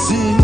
see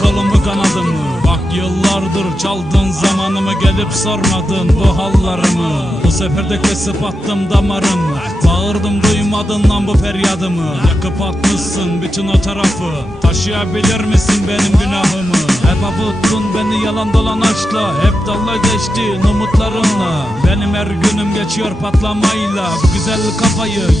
kolumu kanadımı Bak yıllardır çaldın zamanımı Gelip sormadın bu hallarımı Bu sefer de kesip attım damarımı Bağırdım duymadın lan bu feryadımı. Yakıp atmışsın bütün o tarafı. Taşıyabilir misin benim günahımı? Hep avuttun beni yalan dolan aşkla. Hep dalga geçtin umutlarınla. Benim her günüm geçiyor patlamayla. Bu güzel kafayı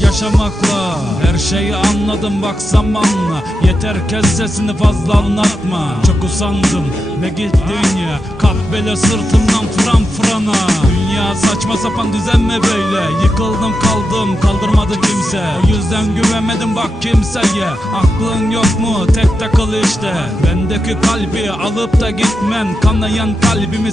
yaşamakla. Her şeyi anladım bak zamanla. Yeter kes sesini fazla anlatma. Çok usandım ve gittin ya Kap bele sırtımdan fıran fırana. Dünya saçma sapan düzen mi böyle. Yıkıldım kaldım kaldırmadı kimse. O yüzden güvenmedim bak kimseye. Aklın yok mu? Tek takıl işte. Bendeki kalbi alıp da gitmen. Kanayan kalbimi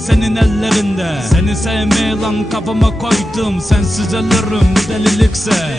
senin ellerinde. Seni sevmeye lan kafama koydum. Sensiz ölürüm delilikse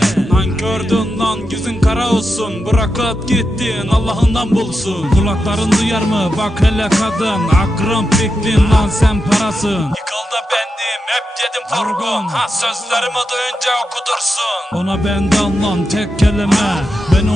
Nankördün lan yüzün kara olsun. Bırakıp gittin Allah'ından bulsun. Kulakların duyar mı? Bak hele kadın. Akrım fikrin lan sen parasın. Yıkıldı bendim hep dedim vurgun Ha sözlerimi duyunca okutursun Ona benden lan tek kelime. Unutursun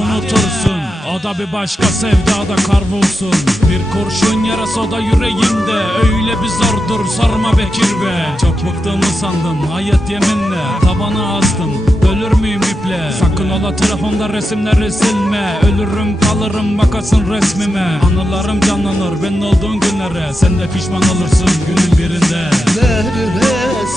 O da bir başka sevdada karvulsun. Bir kurşun yarası o da yüreğimde. Öyle bir zordur sorma Bekir be Çok bıktığımı sandım hayat yeminle. Tabana astım Ölür müyüm iple? Sakın ola telefonda resimleri silme. Ölürüm kalırım bakasın resmime. Anılarım canlanır benim olduğun günlere. Sen de pişman olursun günün